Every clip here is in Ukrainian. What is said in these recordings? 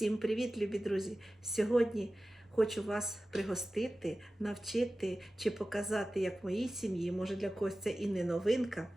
Всім привіт, любі друзі! Сьогодні хочу вас пригостити, навчити чи показати, як в моїй сім'ї, може для когось це і не новинка.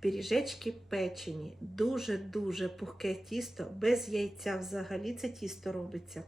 Пиріжечки печені, дуже-дуже пухке тісто, без яйця взагалі це тісто робиться.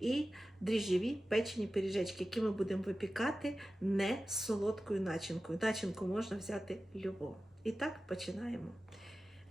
І дріжджові печені пиріжечки, які ми будемо випікати не з солодкою начинкою. Начинку можна взяти любу. І так починаємо.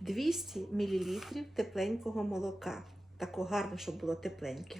200 мл тепленького молока. Такого гарно, щоб було тепленьке.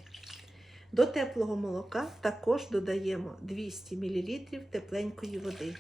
До теплого молока також додаємо 200 мл тепленької води.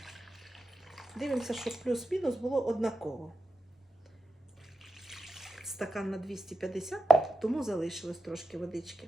Дивимося, щоб плюс-мінус було однаково. Стакан на 250, тому залишилось трошки водички.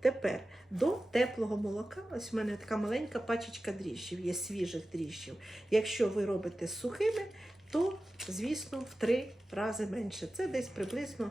Тепер до теплого молока, ось в мене така маленька пачечка дріжджів, є свіжих дріжджів. Якщо ви робите сухими, то, звісно, в три рази менше. Це десь приблизно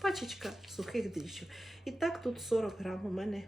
пачечка сухих дріжджів. І так тут 40 грам у мене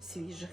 свіжих.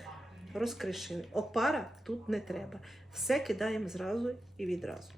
Розкришили. Опара тут не треба. Все кидаємо зразу і відразу.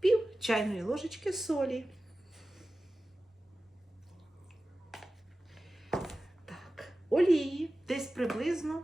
Пів чайної ложечки солі. Так, олії десь приблизно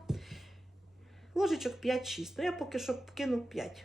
ложечок 5-6. Ну, я поки що кину 5.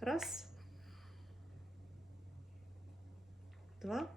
Раз. Два.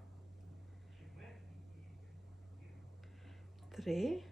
Три.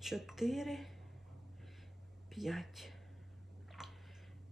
Чотири. П'ять.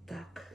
Так.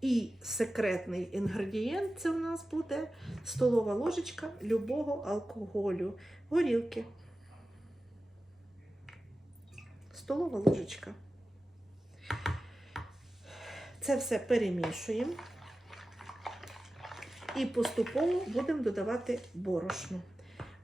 І секретний інгредієнт це у нас буде столова ложечка любого алкоголю. Горілки. Столова ложечка. Це все перемішуємо. І поступово будемо додавати борошно.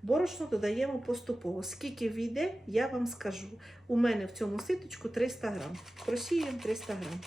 Борошно додаємо поступово. Скільки війде, я вам скажу. У мене в цьому ситочку 300 грам. Просіємо 300 грам.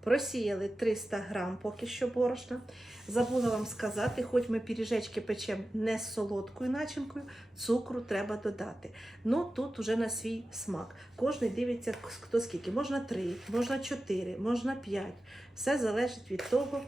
Просіяли 300 грам поки що борошна. Забула вам сказати, хоч ми піріжечки печемо не з солодкою начинкою, цукру треба додати. Ну тут уже на свій смак. Кожний дивиться, хто скільки. Можна 3, можна 4, можна 5. Все залежить від того,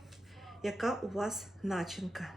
яка у вас начинка.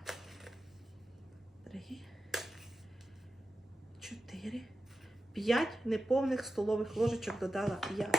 3, 4, 5 неповних столових ложечок додала я.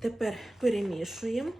Тепер перемішуємо.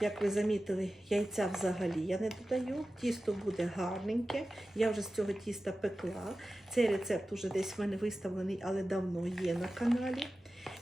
Як ви замітили, яйця взагалі я не додаю. Тісто буде гарненьке. Я вже з цього тіста пекла. Цей рецепт уже десь в мене виставлений, але давно є на каналі.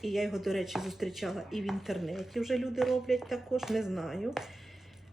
І я його, до речі, зустрічала і в інтернеті вже люди роблять також, не знаю.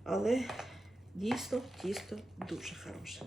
Але дійсно тісто дуже хороше.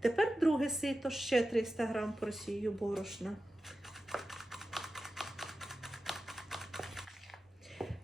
Тепер друге сито, ще 300 грам просію борошна.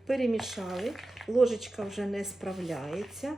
Перемішали. Ложечка вже не справляється.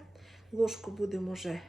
Ложку будемо вже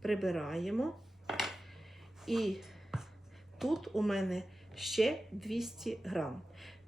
прибираємо. І тут у мене ще 200 грам.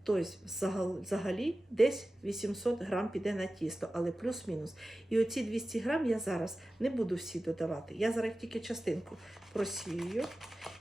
Тобто, взагалі, десь 800 грам піде на тісто, але плюс-мінус. І оці 200 грам я зараз не буду всі додавати. Я зараз тільки частинку просію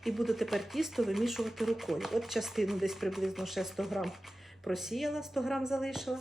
і буду тепер тісто вимішувати рукою. От частину десь приблизно ще 100 грам просіяла, 100 грам залишила.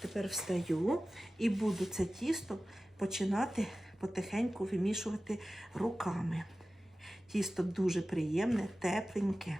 Тепер встаю і буду це тісто починати потихеньку вимішувати руками. Тісто дуже приємне, тепленьке.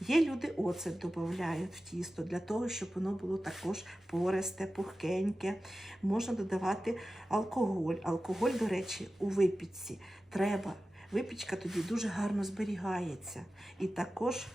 Є люди оцет додають в тісто для того, щоб воно було також пористе, пухкеньке. Можна додавати алкоголь. Алкоголь, до речі, у випічці треба. Випічка тоді дуже гарно зберігається. І також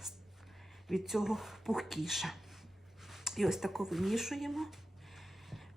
від цього пухкіша. І ось тако вимішуємо.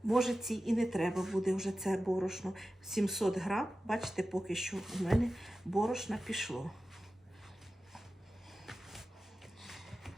Може, ці і не треба буде вже це борошно. 700 грам, бачите, поки що у мене борошна пішло.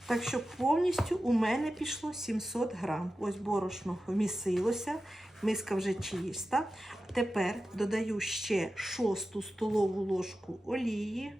Так що повністю у мене пішло 700 грам. Ось борошно вмісилося, миска вже чиста. Тепер додаю ще шосту столову ложку олії.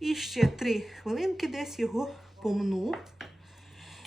І ще 3 хвилинки десь його помну.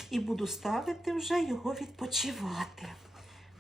І буду ставити вже його відпочивати.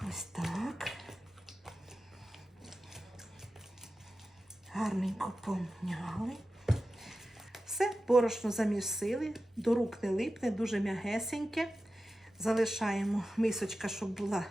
Ось так. Гарненько помняли. Все, борошно замісили, до рук не липне, дуже м'ягесеньке. Залишаємо мисочка, щоб була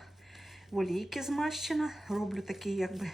в олійки змащена. Роблю такий якби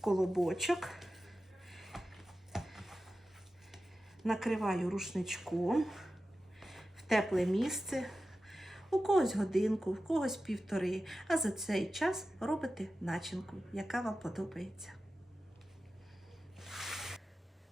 колобочок. Накриваю рушничком в тепле місце. У когось годинку, в когось півтори. А за цей час робите начинку, яка вам подобається.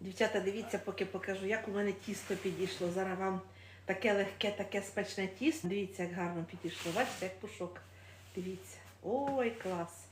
Дівчата, дивіться, поки покажу, як у мене тісто підійшло. Зараз вам таке легке, таке спечне тісто. Дивіться, як гарно підійшло. Бачите, як пушок. Дивіться. Ой, клас.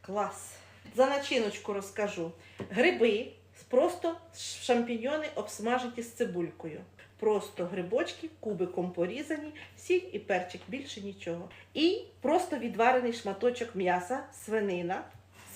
Клас. За начиночку розкажу. Гриби, просто шампіньйони обсмажені з цибулькою. Просто грибочки кубиком порізані, сіль і перчик, більше нічого. І просто відварений шматочок м'яса, свинина,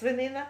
свинина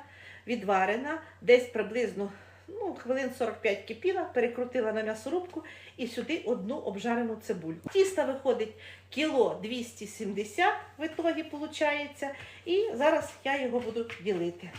відварена, десь приблизно ну, хвилин 45 кипіла, перекрутила на м'ясорубку і сюди одну обжарену цибульку. Тіста виходить кіло 270 в ітогі виходить. І зараз я його буду ділити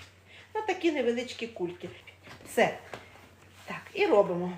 на такі невеличкі кульки. Все. Так, і робимо.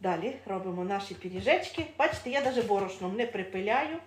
Далі робимо наші пиріжечки. Бачите, я навіть борошном не припиляю.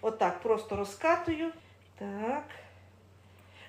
Отак, просто розкатую. Так.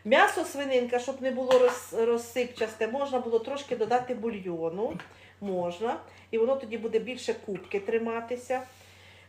М'ясо свининка, щоб не було роз, розсипчасте, можна було трошки додати бульйону. Можна. І воно тоді буде більше кубки триматися.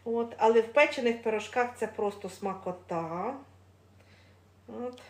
От. Але в печених пирожках це просто смакота. От.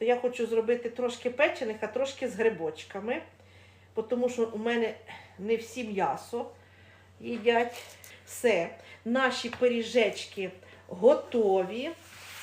То я хочу зробити трошки печених, а трошки з грибочками. Бо Тому що у мене не всі м'ясо їдять. Все. Наші пиріжечки готові.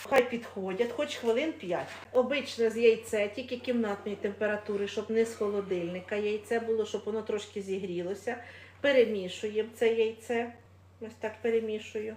Хай підходять, хоч хвилин 5. Обичне з яйце, тільки кімнатної температури, щоб не з холодильника. Яйце було, щоб воно трошки зігрілося. Перемішуємо це яйце. Ось так перемішую.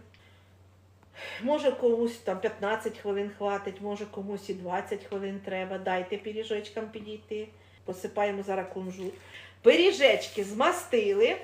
Може комусь там 15 хвилин хватить, може комусь і 20 хвилин треба. Дайте пиріжечкам підійти. Посипаємо зараз кунжут. Пиріжечки змастили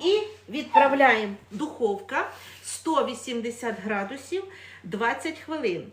і відправляємо духовка 180 градусів 20 хвилин.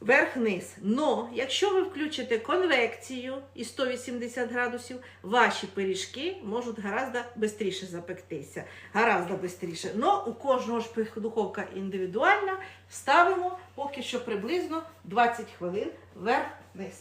Верх-низ. Но якщо ви включите конвекцію і 180 градусів, ваші пиріжки можуть гораздо швидше запектися. Гораздо швидше. Но у кожного ж духовка індивідуальна. Ставимо поки що приблизно 20 хвилин вверх-низ.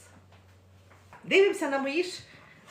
Дивимося на мої ж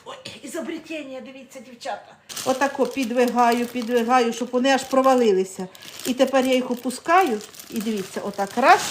Ой, ізобретення, дивіться, дівчата. Отако підвигаю, підвигаю, щоб вони аж провалилися. І тепер я їх опускаю і дивіться, отак раз.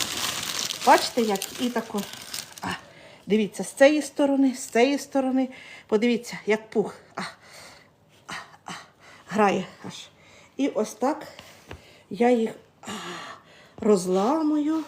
Бачите, як? І тако. А, дивіться, з цієї сторони, з цієї сторони. Подивіться, як пух. А, а, а, грає аж. І ось так я їх а, розламую.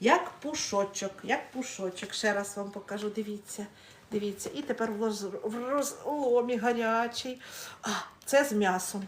Як пушочок, як пушочок. Ще раз вам покажу, дивіться. Дивіться. І тепер в роз- в розломі гарячий. А, це з м'ясом.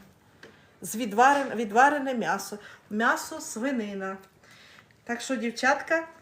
З відварене, відварене м'ясо. М'ясо свинина. Так що, дівчатка,